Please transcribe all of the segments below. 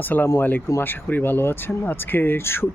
আসসালামু আলাইকুম, আশা করি ভালো আছেন। আজকে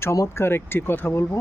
চমৎকার একটি কথা বলব।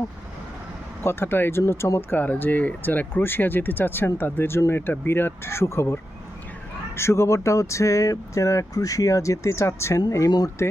কথাটা এই জন্য চমৎকার যে যারা ক্রোশিয়া যেতে চাচ্ছেন, তাদের জন্য এটা বিরাট সুখবর। সুখবরটা হচ্ছে, যারা ক্রোশিয়া যেতে চাচ্ছেন এই মুহূর্তে,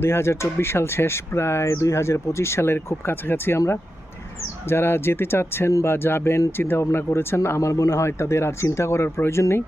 দুই হাজার চব্বিশ সাল শেষ, প্রায় দুই হাজার পঁচিশ সালের খুব কাছাকাছি আমরা। যারা যেতে চাচ্ছেন বা যাবেন, চিন্তাভাবনা করেছেন, আমার মনে হয় তাদের আর চিন্তা করার প্রয়োজন নেই।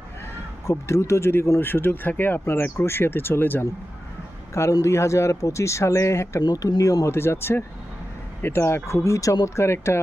খুব দ্রুত যদি কোনো সুযোগ থাকে, আপনারা ক্রোশিয়াতে চলে যান। কারণ দুই হাজার পঁচিশ সালে একটা নতুন নিয়ম হতে যাচ্ছে। এটা খুবই চমৎকার একটা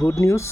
গুড নিউজ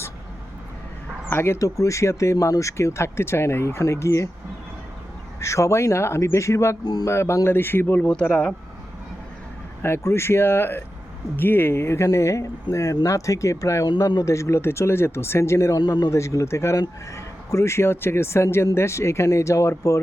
আগে তো ক্রোয়েশিয়াতে মানুষ কেউ থাকতে চায় না এখানে গিয়ে। সবাই না, আমি বেশিরভাগ বাংলাদেশি বলব তারা ক্রোয়েশিয়া গিয়ে এখানে না থেকে প্রায় অন্যান্য দেশগুলোতে চলে যেত, সেনজেনের অন্যান্য দেশগুলোতে। কারণ ক্রোয়েশিয়া হচ্ছে সেনজেন দেশ, এখানে যাওয়ার পর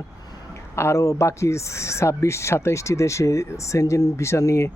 আরও বাকি ছাব্বিশ, সাতাইশটি দেশে সেনজেন ভিসা নিয়ে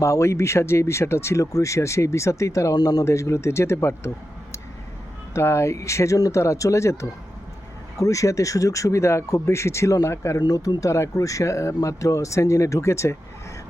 বা ওই ভিসা যে ভিসাটা ছিল ক্রোয়েশিয়ার, সেই ভিসাতেই তারা অন্যান্য দেশগুলোতে যেতে পারতো। তাই সেজন্য তারা চলে যেত। ক্রোয়েশিয়াতে সুযোগ সুবিধা খুব বেশি ছিল না, কারণ নতুন তারা ক্রোয়েশিয়া মাত্র সেনজেনে ঢুকেছে।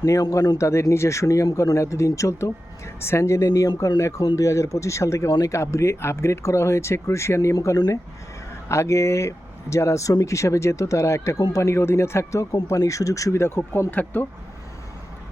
নিয়মকানুন তাদের নিজস্ব নিয়মকানুন এতদিন চলতো। সেনজেনের নিয়মকানুন এখন দুই হাজার পঁচিশ সাল থেকে অনেক আপগ্রেড আপগ্রেড করা হয়েছে ক্রোয়েশিয়ার নিয়মকানুনে। আগে যারা শ্রমিক হিসাবে যেত, তারা একটা কোম্পানির অধীনে থাকতো। কোম্পানির সুযোগ সুবিধা খুব কম থাকতো।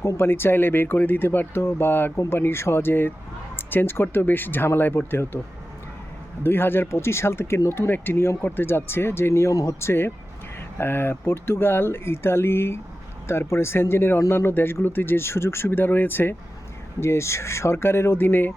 কোম্পানি চাইলে বের করে দিতে পারতো বা কোম্পানি সহজে চেঞ্জ করতেও বেশ ঝামেলায় পড়তে হতো। দুই হাজার পঁচিশ সাল থেকে নতুন একটি নিয়ম করতে যাচ্ছে। যে নিয়ম হচ্ছে পর্তুগাল, ইতালি, তারপরে সেনজেনের অন্যান্য দেশগুলোতে যে সুযোগ সুবিধা রয়েছে, যে সরকারের অধীনে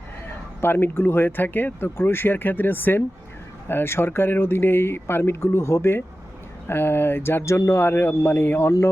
পারমিটগুলো হয়ে থাকে, তো ক্রোয়েশিয়ার ক্ষেত্রে সেম সরকারের অধীনেই পারমিটগুলো হবে। যার জন্য আর মানে অন্য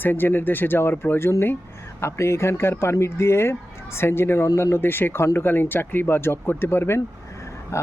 সেনজেনের দেশে যাওয়ার প্রয়োজন নেই। আপনি এখানকার পারমিট দিয়ে সেনজেনের অন্যান্য দেশে খণ্ডকালীন চাকরি বা জব করতে পারবেন।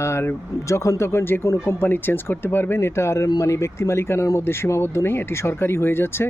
আর যখন তখন যে কোনো কোম্পানি চেঞ্জ করতে পারবেন। এটা আর মানে ব্যক্তি মালিকানার মধ্যে সীমাবদ্ধ নেই। এটি সরকারি হয়ে যাচ্ছে।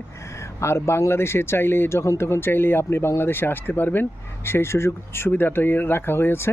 আর বাংলাদেশে চাইলে, যখন তখন চাইলে আপনি বাংলাদেশে আসতে পারবেন। সেই সুযোগ সুবিধাটাই রাখা হয়েছে।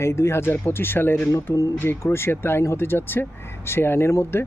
এই দুই হাজার পঁচিশ সালের নতুন যে ক্রোয়েশিয়াতে আইন হতে যাচ্ছে, সেই আইনের মধ্যে।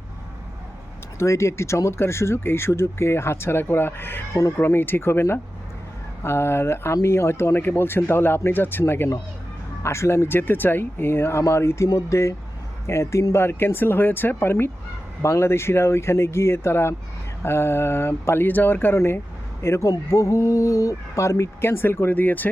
তো এটি একটি চমৎকার সুযোগ। এই সুযোগকে হাতছাড়া করা কোনো ক্রমেই ঠিক হবে না। আর আমি হয়তো অনেকে বলছেন, তাহলে আপনি যাচ্ছেন না কেন? আসলে আমি যেতে চাই। আমার ইতিমধ্যে তিনবার ক্যান্সেল হয়েছে পারমিট। বাংলাদেশিরা ওইখানে গিয়ে তারা পালিয়ে যাওয়ার কারণে এরকম বহু পারমিট ক্যান্সেল করে দিয়েছে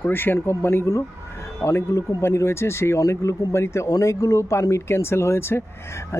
ক্রোয়েশিয়ান কোম্পানিগুলো। অনেকগুলো কোম্পানি রয়েছে, সেই অনেকগুলো কোম্পানিতে অনেকগুলো পারমিট ক্যান্সেল হয়েছে।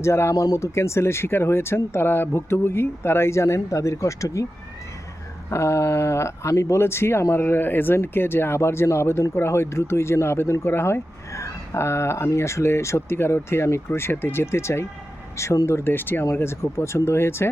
যারা আমার মতো ক্যান্সেলের শিকার হয়েছেন, তারা ভুক্তভোগী, তারাই জানেন তাদের কষ্ট কী। আমি বলেছি আমার এজেন্টকে যে আবার যেন আবেদন করা হয়, দ্রুতই যেন আবেদন করা হয়। আমি আসলে সত্যিকার অর্থে আমি ক্রোয়েশিয়াতে যেতে চাই। সুন্দর দেশটি আমার কাছে খুব পছন্দ হয়েছে।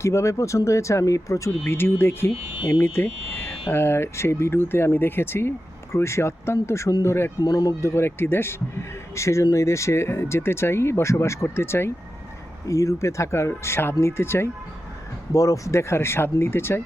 কীভাবে পছন্দ হয়েছে? আমি প্রচুর ভিডিও দেখি এমনিতে। সেই ভিডিওতে আমি দেখেছি ক্রোয়েশিয়া অত্যন্ত সুন্দর এক মনোমুগ্ধকর একটি দেশ। সেজন্য এই দেশে যেতে চাই, বসবাস করতে চাই, ইউরোপে থাকার স্বাদ নিতে চাই, বরফ দেখার স্বাদ নিতে চাই।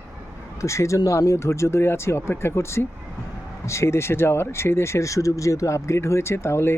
তো সেই জন্য আমিও ধৈর্য ধরে আছি, অপেক্ষা করছি সেই দেশে যাওয়ার। সেই দেশের সুযোগ যেহেতু আপগ্রেড হয়েছে, তাহলে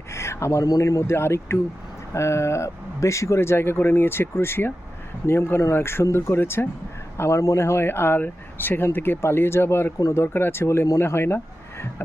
আমার মনের মধ্যে আরেকটু বেশি করে জায়গা করে নিয়েছে ক্রোয়েশিয়া। নিয়মকানুন অনেক সুন্দর করেছে। আমার মনে হয় আর সেখান থেকে পালিয়ে যাবার কোনো দরকার আছে বলে মনে হয় না।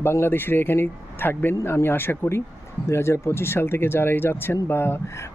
বাংলাদেশিরা এখানেই থাকবেন আমি আশা করি। দু হাজার পঁচিশ সাল থেকে যারাই যাচ্ছেন বা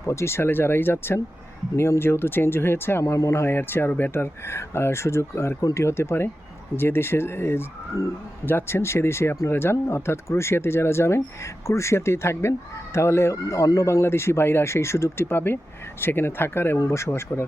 পঁচিশ সালে যারাই যাচ্ছেন, নিয়ম যেহেতু চেঞ্জ হয়েছে, আমার মনে হয় এর চেয়ে আরও বেটার সুযোগ আর কোনটি হতে পারে। যে দেশে যাচ্ছেন সে দেশে আপনারা যান। অর্থাৎ ক্রোয়েশিয়াতে যারা যাবেন, ক্রোয়েশিয়াতেই থাকবেন। তাহলে অন্য বাংলাদেশি ভাইরা সেই সুযোগটি পাবে, সেখানে থাকার এবং বসবাস করার।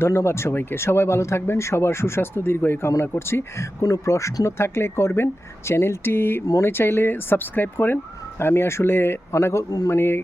ধন্যবাদ সবাইকে। সবাই ভালো থাকবেন। সবার সুস্বাস্থ্য, দীর্ঘায়ু কামনা করছি। কোনো প্রশ্ন থাকলে করবেন। চ্যানেলটি মনে চাইলে সাবস্ক্রাইব করেন। আমি আসলে অনেক মানে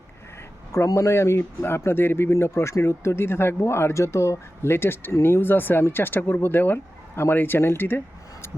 ক্রমান্বয়ে আমি আপনাদের বিভিন্ন প্রশ্নের উত্তর দিতে থাকব। আর যত লেটেস্ট নিউজ আছে, আমি চেষ্টা করব দেওয়ার আমার এই চ্যানেলটিতে।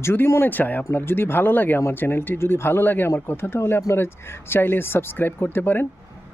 যদি মনে চায় আপনার যদি ভালো লাগে আমার চ্যানেলটি, যদি ভালো লাগে আমার কথা, তাহলে আপনারা চাইলে সাবস্ক্রাইব করতে পারেন।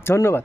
ধন্যবাদ।